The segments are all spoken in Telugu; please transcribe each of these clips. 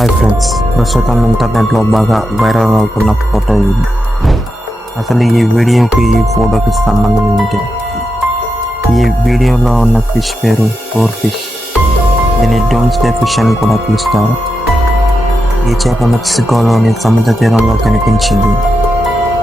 హాయ్ ఫ్రెండ్స్ ప్రస్తుతం ఇంటర్నెట్లో బాగా వైరల్ అవుతున్న ఫోటో ఇది. అసలు ఈ వీడియోకి ఈ ఫోటోకి సంబంధం ఏంటి? ఈ వీడియోలో ఉన్న ఫిష్ పేరు టోర్ ఫిష్ దీన్ని డోన్స్డే ఫిష్ అని కూడా పిలుస్తారు. ఈ చేప మెక్సికోలోని సముద్ర తీరంలో కనిపించింది.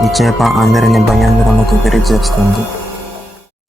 ఈ చేప అందరిని భయాందోళనకు గురి చేస్తుంది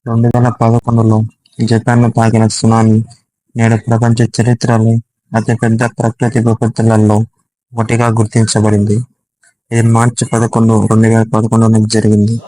రెండు వేల పదకొండులో జపాన్ను తాకిన సునామీ నేడు ప్రపంచ చరిత్రలో అతిపెద్ద ప్రకృతి విపత్తులలో ఒకటిగా గుర్తించబడింది. ఇది మార్చి పదకొండు రెండు వేల పదకొండున జరిగింది.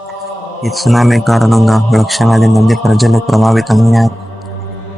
ఈ సునామీ కారణంగా లక్షలాది మంది ప్రజలు ప్రభావితమయ్యారు.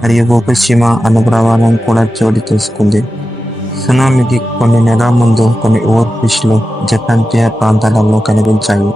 మరియు ఉపశీమ అన్న ప్రభావం కూడా చోటు చేసుకుంది. సునామీకి కొన్ని నెలల ముందు కొన్ని ఓవర్ ఫిష్లు జపాన్ తీర ప్రాంతాలలో కనిపించాయి.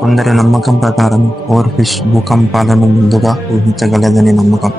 కొందరి నమ్మకం ప్రకారం ఓవర్ ఫిష్ భూకంపాలను ముందుగా ఊహించగలదని నమ్మకం.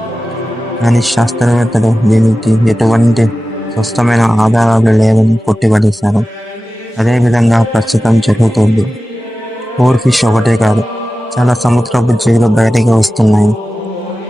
కానీ శాస్త్రవేత్తలు దీనికి ఎటువంటి స్పష్టమైన ఆధారాలు లేవని కొట్టిపడేశారు. అదేవిధంగా ప్రస్తుతం జరుగుతుంది. ఫోర్ ఫిష్ ఒకటే కాదు చాలా సముద్రపు జీవులు బయటికి వస్తున్నాయి.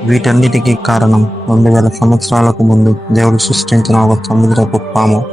వీటన్నిటికీ కారణం రెండు వేల సంవత్సరాలకు ముందు దేవుడు సృష్టించిన ఒక సముద్రపు పాము.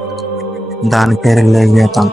దాని పేరు లేవ్యతాన్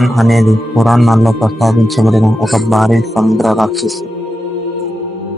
లేవియాథాన్ అనేది పురాణాల్లో ప్రస్తావించబడిన ఒక భారీ సముద్ర రాక్షసు.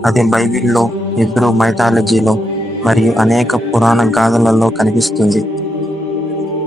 అది బైబిల్లో ఇద్దరు మైథాలజీలో మరియు అనేక పురాణ గాథలలో కనిపిస్తుంది.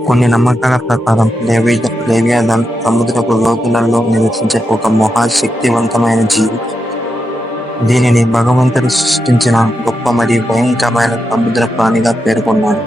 కొన్ని నమ్మకాల ప్రకారం లేవి లేవియాదన్ సముద్రపు లోతులలో నివసించే ఒక మహాశక్తివంతమైన జీవి. దీనిని భగవంతుడు సృష్టించిన గొప్ప మరియు భయంకరమైన సముద్ర ప్రాణిగా పేర్కొన్నాడు.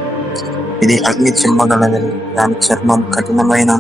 ఇది అగ్ని చిమ్మగలదని దాని చర్మం కఠినమైన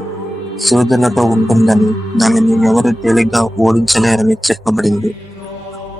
శోధనతో ఉంటుందని దానిని ఎవరు తేలిగ్గా ఓడించలేరని చెప్పబడింది.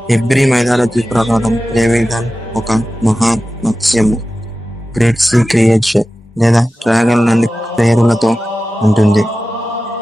ఎబ్రి మైథాలజీ ప్రకారం లేవిదాన్ ఒక మహా మత్స్యము గ్రేట్ సీ క్రియేచర్ లేదా డ్రాగన్ లాంటి పేరులతో ఉంటుంది.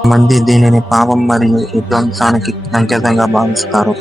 మంది దీనిని పాపం మరియు విధ్వంసానికి సంకేతంగా భావిస్తారు.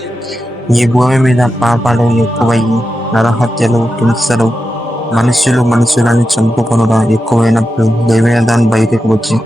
ఈ భూమి మీద పాపాలు ఎక్కువయ్యి నరహత్యలు హింసలు మనుషులు మనుషులను చంపుకొనడం ఎక్కువైనప్పుడు దేవేదాన్ బయటకు వచ్చి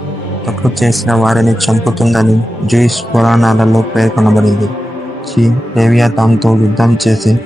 తప్పు చేసిన వారిని చంపుతుందని జూయిష్ పురాణాలలో పేర్కొనబడింది. షీ దేవియాతాంతో యుద్ధం చేసి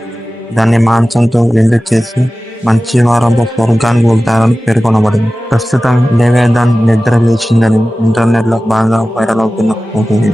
దాన్ని మాంసంతో విందు చేసి మంచి వారంతో స్వర్గానికి వెళ్తారని పేర్కొనబడింది. ప్రస్తుతం దేవేదాన్ నిద్ర లేచిందని ఇంటర్నెట్లో బాగా వైరల్ అవుతున్న ఫోటో ఇది.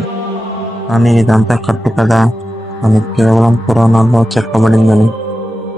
కానీ ఇదంతా కట్టు కదా? అని కేవలం పురాణాల్లో చెప్పబడిందని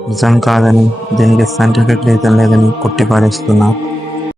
నిజం కాదని దీనికి సైంటిఫిక్ రీజన్ లేదని కొట్టిపాడేస్తున్నారు